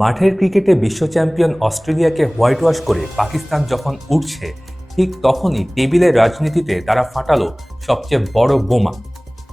মাঠের ক্রিকেটে বিশ্ব চ্যাম্পিয়ন অস্ট্রেলিয়াকে হোয়াইট ওয়াশ করে পাকিস্তান যখন উঠছে ঠিক তখনই টেবিলের রাজনীতিতে তারা ফাটালো সবচেয়ে বড় বোমা।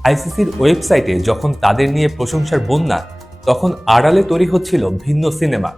আইসিসির ওয়েবসাইটে যখন তাদের নিয়ে প্রশংসার বন্যা, তখন আড়ালে তৈরি হচ্ছিল ভিন্ন সিনেমা।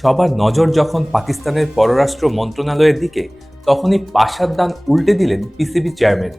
সবার নজর যখন পাকিস্তানের পররাষ্ট্র মন্ত্রণালয়ের দিকে, তখনই পাশার দান উল্টে দিলেন পিসিবি চেয়ারম্যান।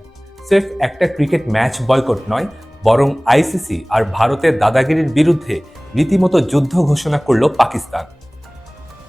সির্ফ একটা ক্রিকেট ম্যাচ বয়কট নয় বরং আইসিসি আর ভারতের দাদাগিরির বিরুদ্ধে রীতিমতো যুদ্ধ ঘোষণা করল পাকিস্তান।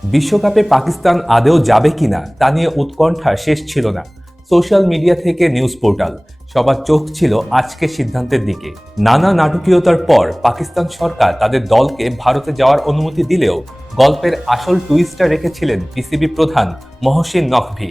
বিশ্বকাপে পাকিস্তান আদেও যাবে কিনা তা নিয়ে উৎকণ্ঠা শেষ ছিল না। সোশ্যাল মিডিয়া থেকে নিউজ পোর্টাল, সবার চোখ ছিল আজকের সিদ্ধান্তের দিকে। নানা নাটকীয়তার পর পাকিস্তান সরকার তাদের দলকে ভারতে যাওয়ার অনুমতি দিলেও গল্পের আসল টুইস্টটা রেখেছিলেন পিসিবি প্রধান মহসিন নকভি।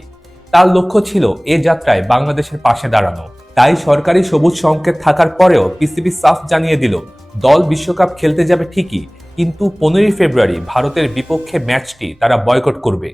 তার লক্ষ্য ছিল এ যাত্রায় বাংলাদেশের পাশে দাঁড়ানো। তাই সরকারি সবুজ সংকেত থাকার পরেও পিসিবি সাফ জানিয়ে দিল, দল বিশ্বকাপ খেলতে যাবে ঠিকই, কিন্তু পনেরোই ফেব্রুয়ারি ভারতের বিপক্ষে ম্যাচটি তারা বয়কট করবে।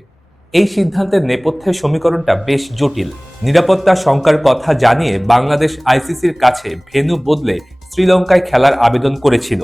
এই সিদ্ধান্তের নেপথ্যের সমীকরণটা বেশ জটিল। নিরাপত্তা শঙ্কার কথা জানিয়ে বাংলাদেশ আইসিসির কাছে ভেন্যু বদলে শ্রীলঙ্কায় খেলার আবেদন করেছিল।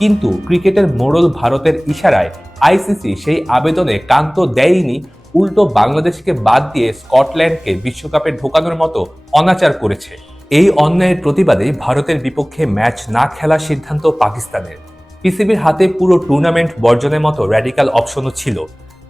কিন্তু ক্রিকেটের মোড়ল ভারতের ইশারায় আইসিসি সেই আবেদনে কান্ত দেয়নি উল্টো বাংলাদেশকে বাদ দিয়ে স্কটল্যান্ডকে বিশ্বকাপে ঢোকানোর মতো অনাচার করেছে। এই অন্যায়ের প্রতিবাদে ভারতের বিপক্ষে ম্যাচ না খেলার সিদ্ধান্ত পাকিস্তানের। পিসিবির হাতে পুরো টুর্নামেন্ট বর্জনের মতো র্যাডিক্যাল অপশনও ছিল।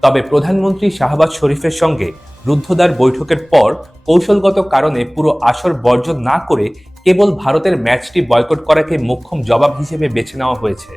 তবে প্রধানমন্ত্রী শাহবাজ শরীফের সঙ্গে রুদ্ধদ্বার বৈঠকের পর কৌশলগত কারণে পুরো আসর বর্জন না করে কেবল ভারতের ম্যাচটি বয়কট করাকে মোক্ষম জবাব হিসেবে বেছে নেওয়া হয়েছে।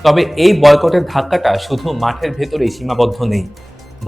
তবে এই বয়কটের ধাক্কাটা শুধু মাঠের ভেতরেই সীমাবদ্ধ নেই।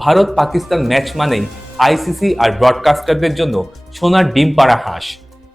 ভারত পাকিস্তান ম্যাচ মানেই আইসিসি আর ব্রডকাস্টারদের জন্য সোনার ডিম পাড়া হাঁস।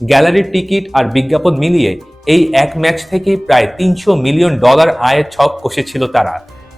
গ্যালারির টিকিট আর বিজ্ঞাপন মিলিয়ে এই এক ম্যাচ থেকেই প্রায় তিনশো মিলিয়ন ডলার আয়ের ছক কষেছিল তারা,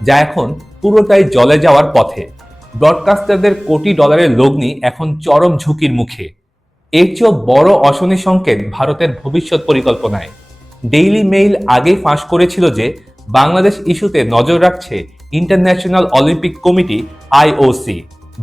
যা এখন পুরোটাই জলে যাওয়ার পথে। ব্রডকাস্টারদের কোটি ডলারের লগ্নি এখন চরম ঝুঁকির মুখে। এর চেয়েও বড় অশনি সংকেত ভারতের ভবিষ্যৎ পরিকল্পনায়। ডেইলি মেইল আগেই ফাঁস করেছিল যে, বাংলাদেশ ইস্যুতে নজর রাখছে international Olympic committee IOC.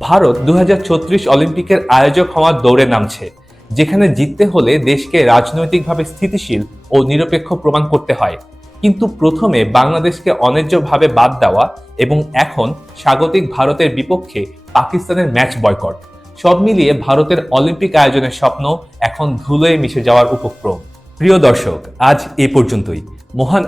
Bharat দু হাজার ছত্রিশ অলিম্পিকের আয়োজক হওয়ার দৌড়ে নামছে, যেখানে জিততে হলে দেশকে রাজনৈতিকভাবে স্থিতিশীল ও নিরপেক্ষ প্রমাণ করতে হয়। কিন্তু প্রথমে বাংলাদেশকে অন্যায্যভাবে বাদ দেওয়া এবং এখন স্বাগতিক ভারতের বিপক্ষে পাকিস্তানের ম্যাচ বয়কট। সব মিলিয়ে ভারতের অলিম্পিক আয়োজনের স্বপ্ন এখন ধুলোয় মিশে যাওয়ার উপক্রম। প্রিয় দর্শক, আজ এ পর্যন্তই। মহান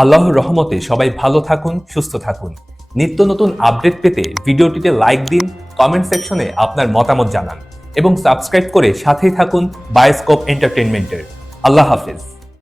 আল্লাহর রহমতে সবাই ভালো থাকুন, সুস্থ থাকুন। নিত্য নতুন আপডেট পেতে ভিডিওটিতে লাইক দিন কমেন্ট সেকশনে আপনার মতামত জানান এবং সাবস্ক্রাইব করে সাথেই থাকুন বায়োস্কোপ এন্টারটেনমেন্টের আল্লাহ হাফেজ।